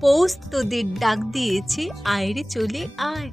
পৌষ তোদের ডাক দিয়েছে, আয়রে চলে আয়।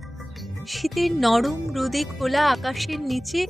শীতের নরম রোদে খোলা আকাশের নিচে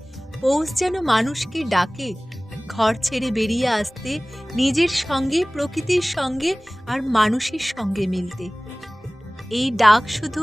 পৌষ যেন মানুষকে ডাকে ঘর ছেড়ে বেরিয়ে আসতে, নিজের সঙ্গে, প্রকৃতির সঙ্গে আর মানুষের সঙ্গে মিলতে। এই ডাক শুধু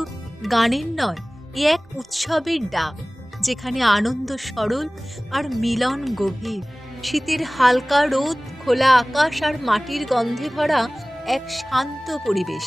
গানের নয়, এ এক উৎসবের ডাক, যেখানে আনন্দ সরল আর মিলন গভীর। শীতের হালকা রোদ, খোলা আকাশ আর মাটির গন্ধে ভরা এক শান্ত পরিবেশ।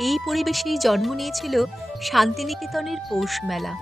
এই পরিবেশেই জন্ম নিয়েছিল শান্তিনিকেতনের পৌষ মেলা।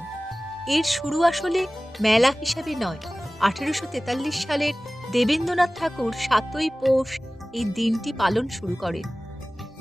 এর শুরু আসলে মেলা হিসাবে নয়। আঠেরোশো তেতাল্লিশ সালের দেবেন্দ্রনাথ ঠাকুর সাতই পৌষ এই দিনটি পালন শুরু করেন।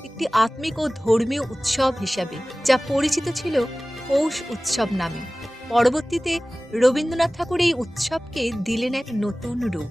একটি আত্মিক ও ধর্মীয় উৎসব হিসাবে, যা পরিচিত ছিল পৌষ উৎসব নামে। পরবর্তীতে রবীন্দ্রনাথ ঠাকুর এই উৎসবকে দিলেন এক নতুন রূপ।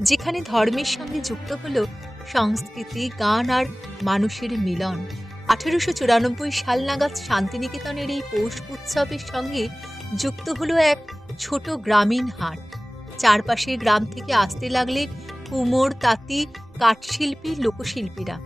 যেখানে ধর্মের সঙ্গে যুক্ত হল সংস্কৃতি, গান আর মানুষের মিলন। আঠেরোশো চুরানব্বই সাল নাগাদ শান্তিনিকেতনের এই পৌষ উৎসবের সঙ্গে যুক্ত হলো এক ছোট গ্রামীণ হাট। চারপাশের গ্রাম থেকে আসতে লাগলেন কুমোর, তাঁতি, কাঠশিল্পী, লোকশিল্পীরা।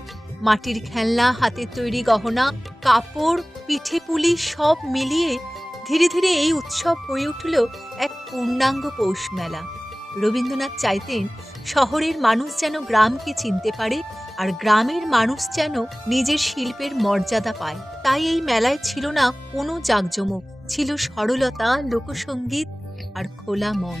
মাটির খেলনা, হাতের তৈরি গহনা, কাপড়, পিঠে পুলি সব মিলিয়ে ধীরে ধীরে এই উৎসব হয়ে উঠল এক পূর্ণাঙ্গ পৌষ মেলা। রবীন্দ্রনাথ চাইতেন, শহরের মানুষ যেন গ্রামকে চিনতে পারে আর গ্রামের মানুষ যেন নিজের শিল্পের মর্যাদা পায়। তাই এই মেলায় ছিল না কোনো জাঁকজমক, ছিল সরলতা লোকসঙ্গীত আর খোলা মন।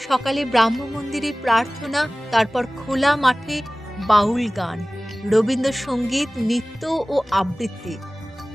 সকালে ব্রাহ্ম মন্দিরে প্রার্থনা, তারপর খোলা মাঠে বাউল গান রবীন্দ্রসঙ্গীত নৃত্য ও আবৃত্তি।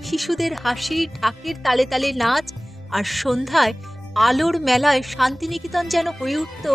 শিশুদের হাসি, ঢাকের তালে তালে নাচ আর সন্ধ্যায় আলোর মেলায় শান্তিনিকেতন যেন হয়ে উঠত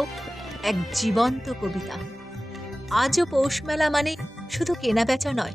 এক জীবন্ত কবিতা। আজও পৌষ মেলা মানে শুধু কেনাবেচা নয়,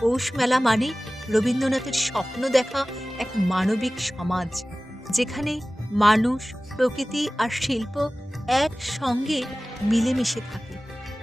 পৌষ মেলা মানে রবীন্দ্রনাথের স্বপ্ন দেখা এক মানবিক সমাজ, যেখানে মানুষ, প্রকৃতি আর শিল্প একসঙ্গে মিলেমিশে থাকে।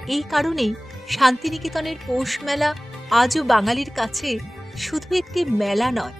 এই কারণেই শান্তিনিকেতনের পৌষ মেলা আজও বাঙালির কাছে শুধু একটি মেলা নয়,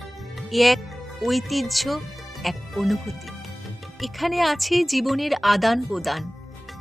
এ এক ঐতিহ্য, এক অনুভূতি। এখানে আছে জীবনের আদান প্রদান।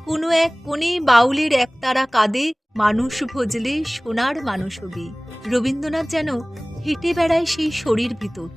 কোনো এক কোণে বাউলের একতারা কাঁদে, মানুষ ভজলে সোনার মানুষ হবি। রবীন্দ্রনাথ যেন হেঁটে বেড়ায় সেই শরীর ভিতর।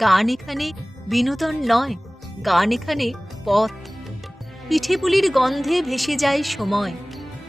গান এখানে বিনোদন নয়, গান এখানে পথ। পিঠেপুলির গন্ধে ভেসে যায় সময়।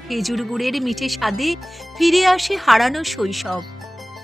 খেজুর গুড়ের মিঠে স্বাদে ফিরে আসে হারানো শৈশব।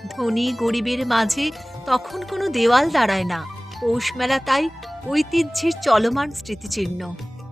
ধনী গরিবের মাঝে তখন কোনো দেওয়াল দাঁড়ায় না। পৌষ মেলা তাই ঐতিহ্যের চলমান স্মৃতিচিহ্ন।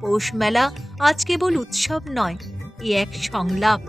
পৌষ মেলা আজ কেবল উৎসব নয়, এ এক সংলাপ।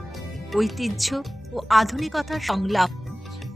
ঐতিহ্য ও আধুনিকতার সংলাপ।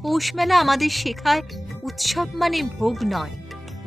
পৌষ মেলা আমাদের শেখায় উৎসব মানে ভোগ নয়,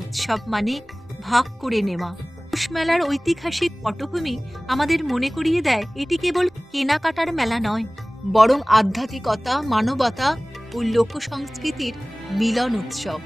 উৎসব মানে ভাগ করে নেওয়া। পৌষ মেলার ঐতিহাসিক পটভূমি আমাদের মনে করিয়ে দেয় এটি কেবল কেনাকাটার মেলা নয়, বরং আধ্যাত্মিকতা, মানবতা ও লোক সংস্কৃতির মিলন উৎসব।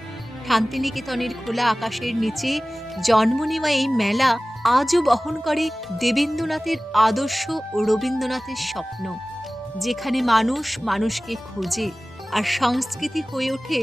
শান্তিনিকেতনের খোলা আকাশের নিচে জন্ম নেওয়া এই মেলা আজও বহন করে দেবেন্দ্রনাথের আদর্শ ও রবীন্দ্রনাথের স্বপ্ন, যেখানে মানুষ মানুষকে খোঁজে আর সংস্কৃতি হয়ে ওঠে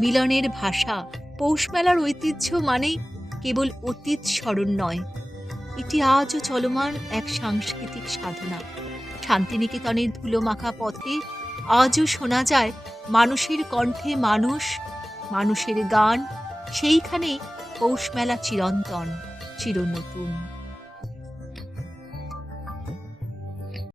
মিলনের ভাষা। পৌষ মেলার ঐতিহ্য মানেই কেবল অতীত স্মরণ নয়, এটি আজও চলমান এক সাংস্কৃতিক সাধনা। শান্তিনিকেতনের ধুলোমাখা পথে আজও শোনা যায় মানুষের কণ্ঠে মানুষ মানুষের গান সেইখানে পৌষ মেলা চিরন্তন চিরনতুন।